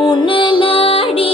புனலாடி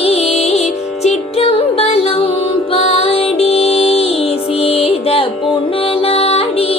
சிற்றம்பலம் பாடி சீத புனலாடி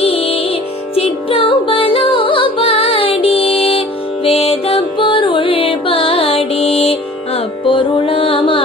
சிற்றம்பலம் பாடி வேத பொருள் பாடி அப்பொருளாமா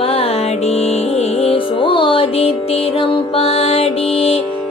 பாடி சோதித்திரம் பாடி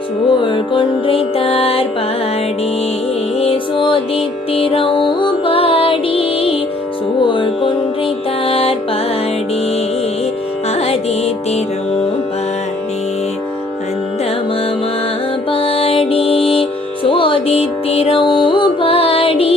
சூழ் கொன்றைத்தார் பாடி சோதித்திரம் ஆதித்திரம் பாடி அந்த மாமா பாடி சோதித்திரம் பாடி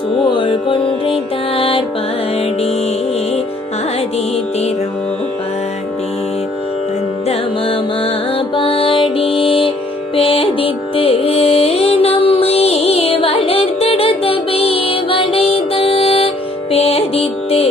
சூழ் கொன்றைத்தார் பாடி ஆதித்திரம் பாடி அந்த மாமா பாடி பேதித்து நம்மை வளர்த்தெடுத்த பெய் வளைத்த பேதித்து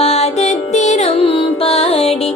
பாதத்திரம் பாடி